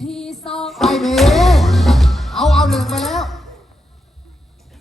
ทีสองไปเมีเอาเอาหนึ่งไปแล้ว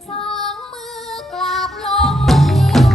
สองมือกราบลงที่ง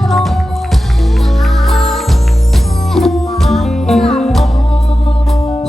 มางแม่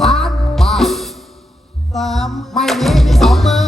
ฟ้าจัผ่านไปสามไม่มีมีสองมือ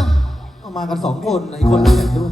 มากันสองคนไอ้คนนี้ดู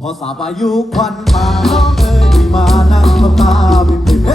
พอสาวอายุควันมาน้องเอ๋ยที่มานั่งทำตาพิมพ์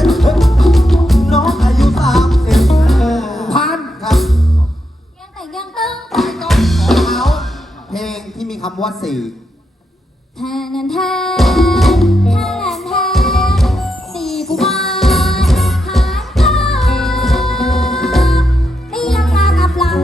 เพลงที่มีคำว่าสี่แทนแทนแทนแทนแทนสี่กุมารหารตาตีลังกากับหลัง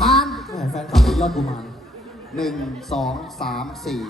ท่านแหมแฟนคลับเป็นยอดกุมารหนึ่งสองสามสี่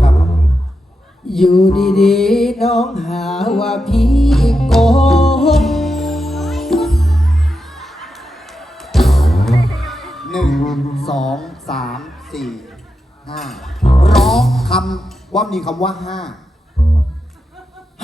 ครับ อยู่ดีๆ น้องหาว่าพี่โกหก หนึ่งสองสามสี่ห้าร้องคำว่ามีคำว่าห้า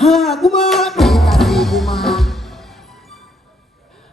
ห้ากุมารมีกับสี่กุมา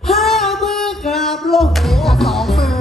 ห้ามือกราบลงมีกับสองมือ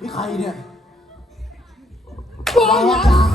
นี่ใครเนี่ยก็ยัง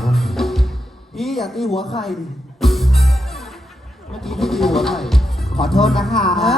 พี่อย่าตีหัวใครดิเมื่อกี้พี่ตีหัวใครขอโทษนะคะอ่า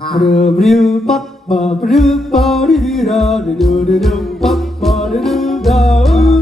อะเริ่มริวปั๊บปั๊บริวปั๊บ ดาดูดูดูดูปั๊บปั๊บดูดา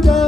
ดา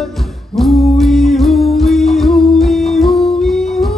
ฮูวีฮูวีฮูวีฮูวีฮู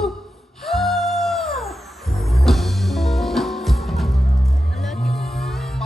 ไป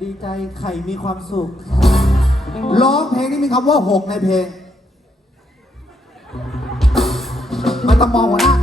ดีใจไข่มีความสุข ร้องเพลงที่มีคำว่าหกในเพลงไม่ต้องมองหัวหน้า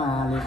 มาเลย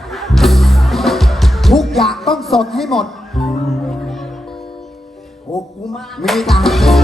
ทุกอย่างต้องสดให้หมดโอ้กูมามีแต่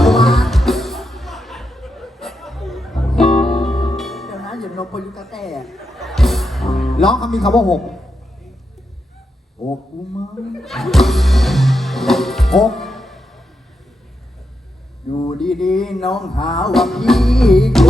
กุมารเดี๋ยวนะอย่านมปยุกาแต่ร้องคำมีคำว่าหกโอ้กูมาหกอยู่ดีๆ น้องหาว่าพี่